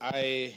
I,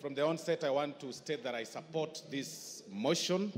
from the onset, I want to state that I support this motion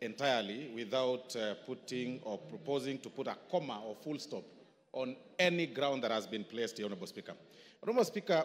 entirely without uh, putting or proposing to put a comma or full stop on any ground that has been placed, Honorable Speaker. Honorable Speaker,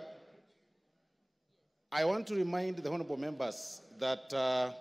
I want to remind the Honorable members that uh,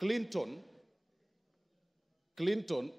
Clinton, Clinton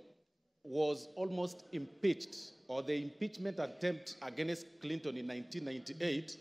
was almost impeached, or the impeachment attempt against Clinton in 1998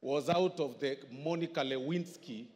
was out of the Monica Lewinsky.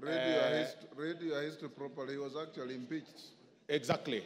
Read, your, Uh, hist- read your history properly. He was actually impeached. Exactly.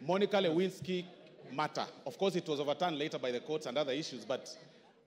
Monica Lewinsky matter. Of course, it was overturned later by the courts and other issues, but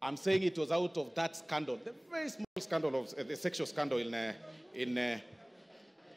I'm saying it was out of that scandal, the very small scandal of uh, the sexual scandal in, uh, in, uh,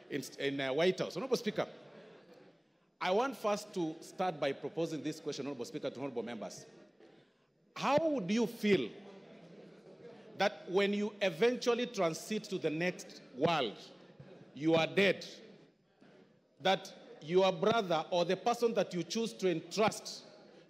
in, in uh, White House. Honorable Speaker, I want first to start by proposing this question, Honorable Speaker, to Honorable members. How would you feel that when you eventually transit to the next world, you are dead, that your brother or the person that you choose to entrust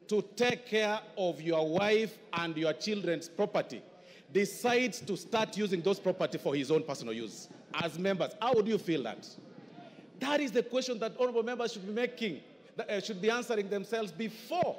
to take care of your wife and your children's property decides to start using those property for his own personal use as members? How would you feel that that is the question that honorable members should be making uh, should be answering themselves before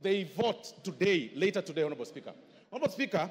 they vote today later today honorable speaker honorable speaker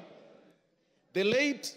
the late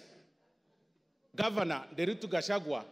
governor Nderitu Gachagua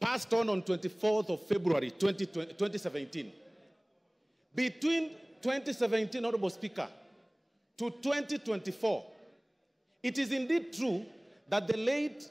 passed on on 24th of February 2020 2017. Between 2017, Honorable Speaker, to 2024, it is indeed true that the late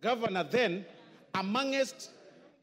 governor then, amongst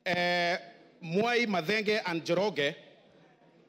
uh, Mwai Madenge and Jeroge,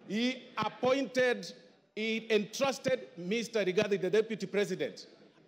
he appointed, he entrusted Mr. Rigathi, the deputy president,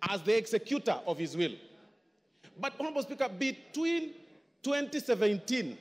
as the executor of his will. But, Honorable Speaker, between 2017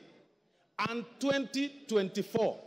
and 2024,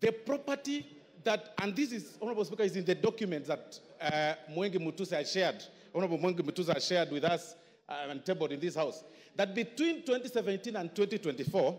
the property that, and this is, Honorable Speaker, is in the documents that uh, Mwengi Mutuse has shared, Honorable Mwengi Mutuse shared with us Uh, and tabled in this House, that between 2017 and 2024,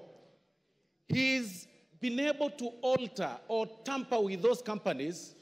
he's been able to alter or tamper with those companies,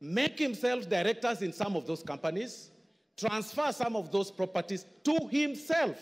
make himself directors in some of those companies, transfer some of those properties to himself,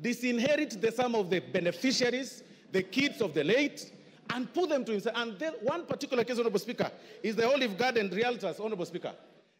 disinherit the, some of the beneficiaries, the kids of the late, and put them to himself. And then one particular case, Honorable Speaker, is the Olive Garden Realtors, Honorable Speaker,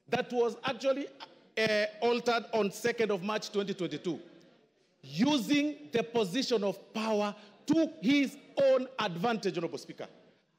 that was actually uh, altered on 2nd of March 2022, using the position of power to his own advantage, Honorable Speaker.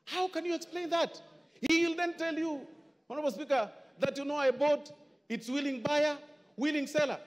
How can you explain that? He'll then tell you, Honorable Speaker, that you know I bought its willing buyer, willing seller.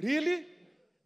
Really?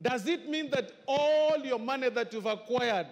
Does it mean that all your money that you've acquired,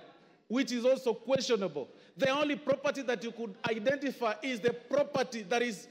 which is also questionable, the only property that you could identify is the property that is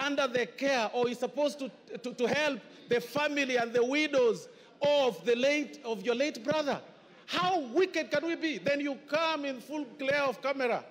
under the care or is supposed to, to, to help the family and the widows of the late of your late brother? How wicked can we be? Then you come in full glare of camera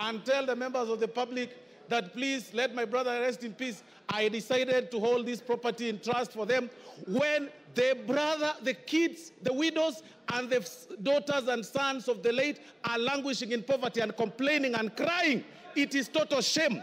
and tell the members of the public that please let my brother rest in peace. I decided to hold this property in trust for them when the brother, the kids, the widows, and the daughters and sons of the late are languishing in poverty and complaining and crying. It is total shame.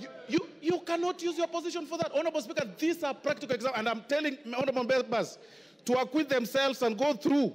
You, you, you cannot use your position for that. Honorable Speaker, these are practical examples, and I'm telling Honorable members to acquit themselves and go through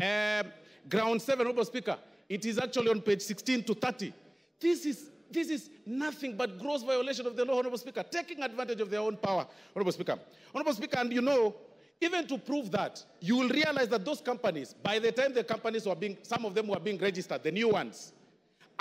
um, ground seven, Honorable Speaker. It is actually on page 16 to 30. This is, this is nothing but gross violation of the law, Honorable Speaker, taking advantage of their own power, Honorable Speaker. Honorable Speaker, and you know, even to prove that, you will realize that those companies, by the time the companies were being, some of them were being registered, the new ones,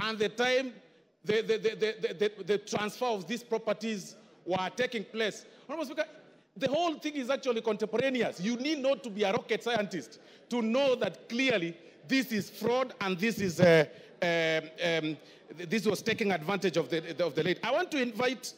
and the time the, the, the, the, the, transfer of these properties were taking place. Honorable Speaker, the whole thing is actually contemporaneous. You need not to be a rocket scientist to know that clearly this is fraud and this is uh, um, um, this was taking advantage of the, of the late. I want to invite,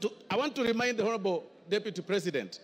to, I want to remind the Honorable Deputy President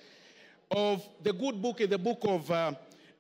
of the good book in the book of uh,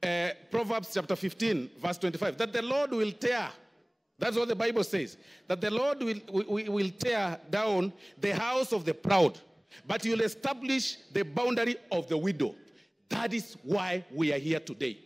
uh, Proverbs chapter 15, verse 25, that the Lord will tear that's what the Bible says. That the Lord will, will, will tear down the house of the proud, but will establish the boundary of the widow. That is why we are here today.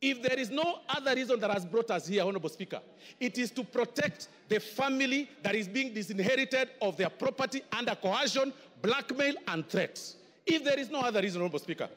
If there is no other reason that has brought us here, Honorable Speaker, it is to protect the family that is being disinherited of their property under coercion, blackmail, and threats. If there is no other reason, Honorable Speaker.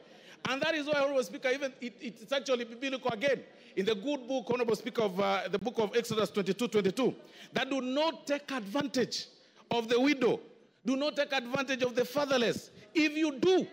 And that is why, Honorable Speaker, even it, it's actually biblical again. In the good book, Honorable Speaker, of uh, the book of Exodus 22 22, that do not take advantage of the widow, do not take advantage of the fatherless. If you do,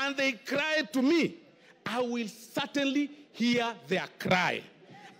and they cry to me, I will certainly hear their cry.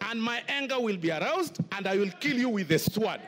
And my anger will be aroused, and I will kill you with the sword.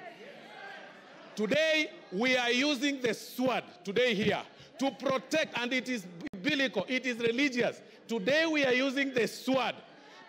Today, we are using the sword, today here, to protect, and it is biblical, it is religious. Today, we are using the sword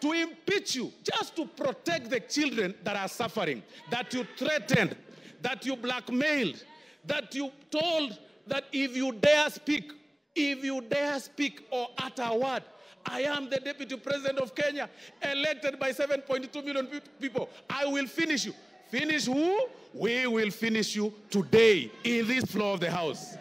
to impeach you, just to protect the children that are suffering, that you threatened, that you blackmailed, that you told that if you dare speak, if you dare speak or utter a word, I am the deputy president of Kenya, elected by 7.2 million people. I will finish you. Finish who? We will finish you today in this floor of the House.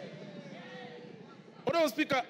Honorable Speaker,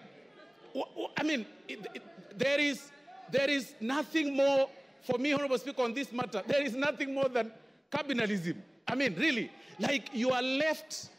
I mean, it, it, there, is, there is nothing more, for me, Honorable Speaker, on this matter, there is nothing more than cabinalism. I mean, really, like you are left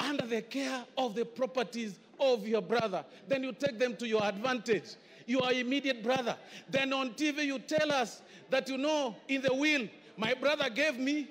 under the care of the properties of your brother. Then you take them to your advantage. Your immediate brother. Then on TV, you tell us that you know, in the will, my brother gave me,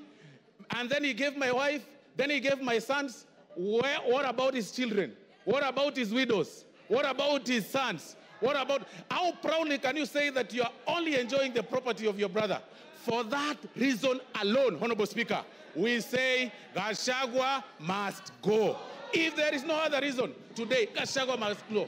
and then he gave my wife, then he gave my sons. Where, what about his children? What about his widows? What about his sons? What about how proudly can you say that you are only enjoying the property of your brother? For that reason alone, Honorable Speaker, we say Gachagua must go. If there is no other reason, today Gachagua must go.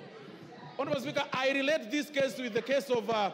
Honorable Speaker, I relate this case with the case of, uh,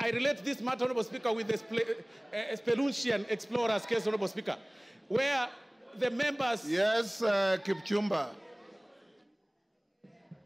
I relate this matter, Honorable Speaker, with the uh, Speluncean explorers case, Honorable Speaker, where the members Yes, uh, Kipchumba.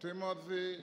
Timothy